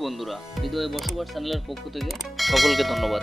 বন্ধুরা, হৃদয়ে বসবাস চ্যানেলের পক্ষ থেকে সকলকে ধন্যবাদ।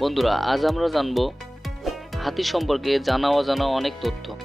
বন্ধুরা, আজ আমরা জানব হাতি সম্পর্কে জানা অজানা অনেক তথ্য।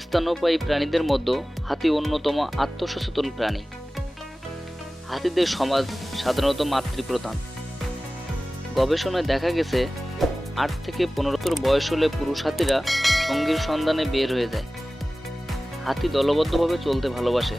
স্তন্যপায়ী প্রাণীদের মধ্যে হাতি অন্যতম আত্মসচেতন প্রাণী। হাতিদের সমাজ সাধারণত মাতৃপ্রধান। গবেষণায় দেখা গেছে, আট থেকে পনেরো বয়স হলে পুরুষ হাতিরা সঙ্গীর সন্ধানে বের হয়ে যায়। হাতি দলবদ্ধভাবে চলতে ভালোবাসে।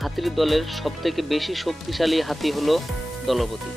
হাতির দলের সবথেকে বেশি শক্তিশালী হাতি হলো দলপতি।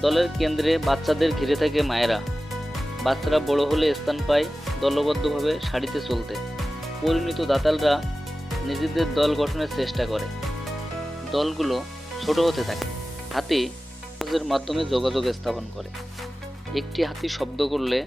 দলের কেন্দ্রে বাচ্চাদের ঘিরে থাকে মায়েরা। বাচ্চারা বড় হলে স্থান পায় দলবদ্ধভাবে সারিতে চলতে। পরিণত দাতালরা নিজেদের দল গঠনের চেষ্টা করে। দলগুলো ছোট হতে থাকে। হাতি আওয়াজের মাধ্যমে যোগাযোগ স্থাপন করে। একটি হাতি শব্দ করলে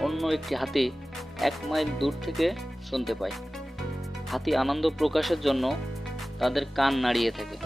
অন্য একটি হাতি এক মাইল দূর থেকে শুনতে পায়। হাতি আনন্দ প্রকাশের জন্য তাদের কান নাড়িয়ে থাকে।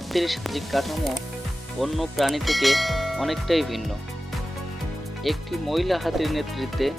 হাতির সামাজিক কাঠামো অন্য প্রাণী থেকে অনেকটাই ভিন্ন। একটি মহিলা হাতির নেতৃত্বে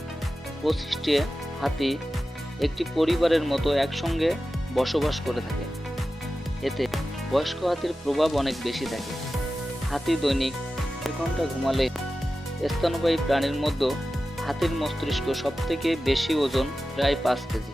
পঁচিশটি হাতি একটি পরিবারের মতো একসঙ্গে বসবাস করে থাকে। এতে বয়স্ক হাতির প্রভাব অনেক বেশি থাকে। হাতি দৈনিক এক ঘণ্টা ঘুমালে স্তন্যপায়ী প্রাণীর মধ্যে হাতির মস্তিষ্ক সবথেকে বেশি ওজন প্রায় পাঁচ কেজি।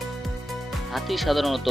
হাতি সাধারণত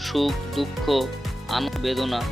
সুখ, দুঃখ, আনন্দ, বেদনা,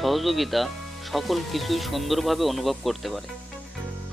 সহযোগিতা সকল কিছুই সুন্দরভাবে অনুভব করতে পারে।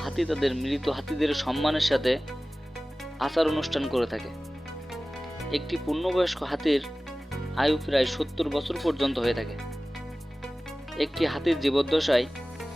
হাতি তাদের মৃত হাতিদের সম্মানের সাথে আচার অনুষ্ঠান করে থাকে। একটি পূর্ণবয়স্ক হাতির আয়ু প্রায় সত্তর বছর পর্যন্ত হয়ে থাকে। একটি হাতির জীবদ্দশায়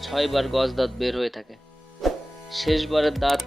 ছয়বার গজ দাঁত বের হয়ে থাকে। শেষবারের দাঁত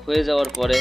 ক্ষয়ে যাওয়ার পরে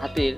হাতির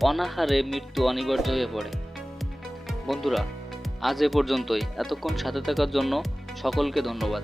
অনাহারে মৃত্যু অনিবার্য হয়ে পড়ে। বন্ধুরা আজ এ পর্যন্তই। এতক্ষণ সাথে থাকার জন্য সকলকে ধন্যবাদ।